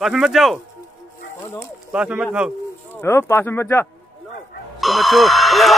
पास में मत जाओ। पास में मत भाओ ओ पास में मत जा। तो मत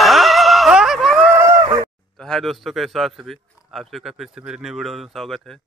हाँ? तो है दोस्तों कैसे हो आप सभी? आप सभी का फिर से मेरे नई वीडियो में स्वागत है।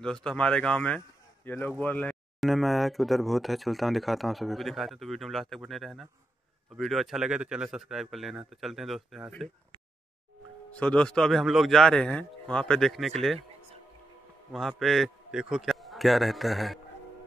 दोस्तों हमारे गाँव में ये लोग बोल रहे हैं सुनने में आया कि उधर भूत है चलता हूँ दिखाता हूँ सभी को। दिखाते हैं तो वीडियो में लास्ट तक बने रहना। और वीडियो अच्छा लगे तो चैनल सब्सक्राइब कर लेना। तो चलते हैं दोस्तों यहाँ से। सो दोस्तों अभी हम लोग जा रहे हैं वहाँ पे देखने के लिए। वहाँ पे देखो क्या क्या रहता है।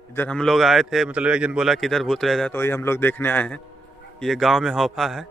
इधर हम लोग आए थे मतलब एक जन बोला कि इधर भूत रहता है तो वही हम लोग देखने आए हैं। ये गाँव में हौफा है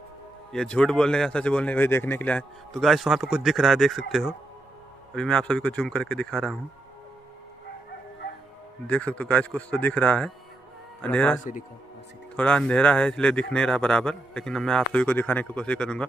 ये झूठ बोलने या सच बोलने वही देखने के लिए आए। तो गाइस वहाँ पे कुछ दिख रहा है देख सकते हो। अभी मैं आप सभी को जूम करके दिखा रहा हूँ। देख सकते हो गाइस कुछ तो दिख रहा है। अंधेरा से दिखा। थोड़ा अंधेरा है इसलिए दिख नहीं रहा बराबर लेकिन मैं आप सभी को दिखाने की कोशिश करूँगा।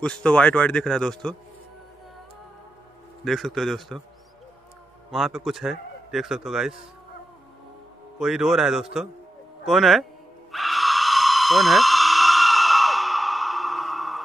कुछ तो वाइट वाइट दिख रहा है दोस्तों। देख सकते हो दोस्तों। वहाँ पे कुछ है देख सकते हो गाइस कोई रो रहा है दोस्तों? कौन है? कौन है?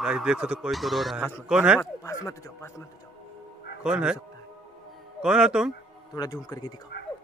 गाइस देख सकते हो कोई तो रो रहा है। कौन है? पास मत- जाओ पास मत जाओ। कौन है? कौन है तुम? थोड़ा जूम करके दिखाओ।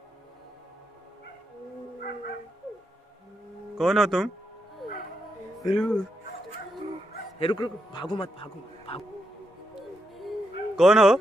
कौन हो तुम? हे रुक रुक भागो मत भागो भागो। कौन हो?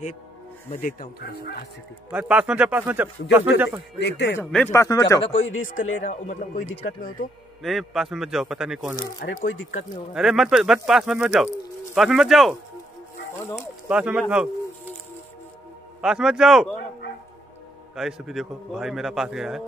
हे मैं देखता हूँ थोड़ा सा पास से पास पास में जा पास में जा पास में जा देखते हैं नहीं पास में मत जाओ कोई रिस्क ले रहा हो मतलब कोई दिक्कत में हो तो नहीं पास में मत जाओ पता नहीं कौन हो अरे कोई दिक्कत में होगा अरे मत मत पास मत मत जाओ पास में मत जाओ कौन हो पास में मत भाओ पास मत जाओ गाइस अभी देखो भाई मेरा पास गया है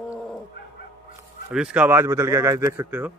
अभी इसका आवाज़ बदल गया गाइस देख सकते हो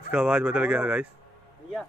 इसका आवाज़ बदल गया है गाइस भैया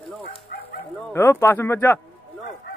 हेलो हेलो ओ पास में मत जा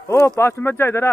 ओ, पास मत जा इधर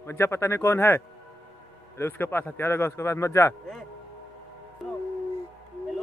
मत जा पता नहीं कौन है। अरे, उसके पास हथियार होगा, उसके पास मत जा।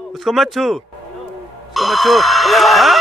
उसको मत छू। उसको मत छू। हाँ?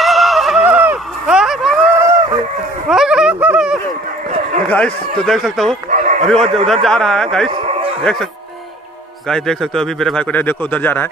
गाइस तो देख सकते हो। अभी वो उधर जा रहा है गाइस देख सक गाइस देख सकते हो, अभी मेरे भाई को देखो, उधर जा रहा है।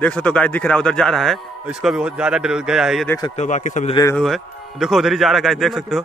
देख सकते हो गाइस दिख रहा है, उधर जा रहा है। इसको भी बहुत ज़्यादा डर गया है, ये देख सकते हो, बाकी सब डरे हुए हैं। देखो उधर ही जा रहा है गाइस देख सकते हो।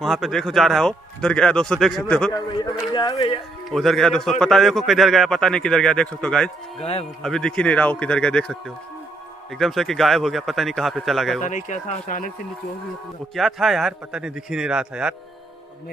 वहाँ पे देखो जा रहा है वो। उधर गया दोस्तों देख सकते हो। उधर गया दोस्तों पता देखो किधर गया पता नहीं किधर गया देख सकते हो गाइस गायब अभी दिख ही नहीं रहा वो किधर गया देख सकते हो। एकदम से कि गायब हो गया पता नहीं कहाँ पे चला गया पता वो नहीं क्या था अचानक से हो वो क्या था यार? पता नहीं दिख ही नहीं रहा था यार।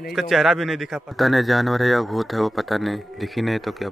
उसका चेहरा भी नहीं दिखा पता नहीं। जानवर है या भूत है वो पता नहीं। दिखी नहीं तो क्या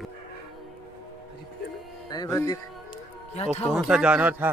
वो कौन सा जानवर था?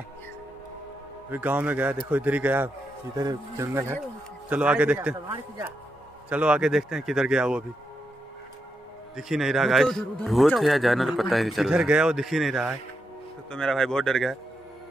अभी गाँव में गया देखो इधर ही गया। इधर जंगल है। चलो आगे देखते हैं। चलो आगे देखते हैं किधर गया वो अभी। दिख ही नहीं रहा उधर, भूत है या जानवर पता ही नहीं चल किधर गया वो दिख ही नहीं रहा है। तो, तो मेरा भाई बहुत डर गया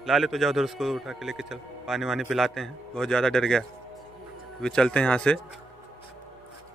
ला ले तो जाओ उधर उसको उठा के लेके चल। पानी वानी पिलाते हैं। बहुत ज़्यादा डर गया। अभी चलते हैं यहाँ से।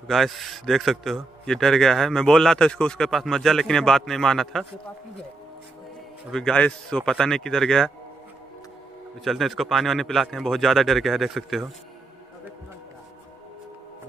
गाइस देख सकते हो ये डर गया है। मैं बोल रहा था इसको उसके पास मत जा लेकिन ये बात नहीं माना था। अभी गाइस वो पता नहीं किधर गया चलते हैं, इसको पानी वानी पिलाते हैं, बहुत ज़्यादा डर गया है, देख सकते हो।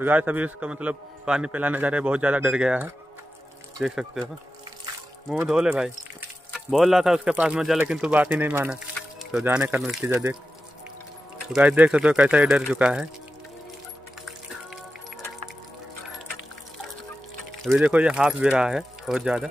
गाय अभी इसका मतलब पानी पिलाने जा रहे बहुत ज़्यादा डर गया है, देख सकते हो। मुँह धो ले भाई। बोल रहा था उसके पास मत जा, लेकिन तू बात ही नहीं माना। तो जाने का नतीजा देख। तो गाइस, देख सकते हो कैसा ये डर चुका है। अभी देखो, ये हाथ भी रहा है, बहुत ज़्यादा।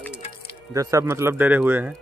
जब सब मतलब डरे हुए हैं।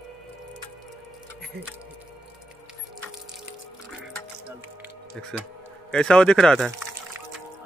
देख कैसा वो दिख रहा था?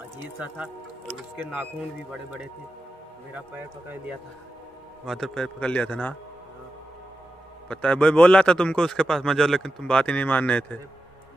अजीब सा था और उसके नाखून भी बड़े बड़े थे। मेरा पैर पकड़ लिया था। वाटर पैर पकड़ लिया था ना? पता है भाई बोल रहा था तुमको उसके पास मत जाओ लेकिन तुम बात ही नहीं मान रहे थे।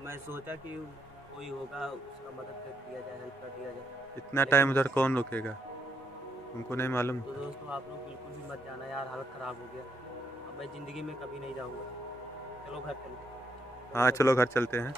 मैं सोचा कि कोई होगा उसका मदद कर दिया जाए हेल्प कर दिया जाए। इतना टाइम उधर कौन रुकेगा? तुमको नहीं मालूम। तो दोस्तों आप लोग बिल्कुल भी मत जाना यार हालत ख़राब हो गया। अब मैं ज़िंदगी में कभी नहीं जाऊँगा। चलो घर चलो हाँ चलो घर चलते हैं।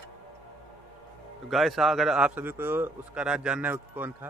तो गाइस अगर आप सभी को उसका राज जानना है कौन था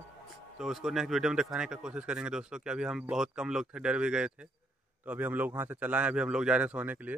तो उसको नेक्स्ट वीडियो में दिखाने का कोशिश करेंगे दोस्तों कि अभी हम बहुत कम लोग थे, डर भी गए थे। तो अभी हम लोग वहाँ से चलाएँ, अभी हम लोग जा रहे हैं सोने के लिए।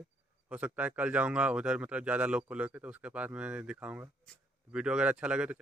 हो सकता है कल जाऊँगा उधर मतलब ज़्यादा लोग को लेकर तो उसके बाद मैं दिखाऊँगा। वीडियो अगर अच्छा लगे तो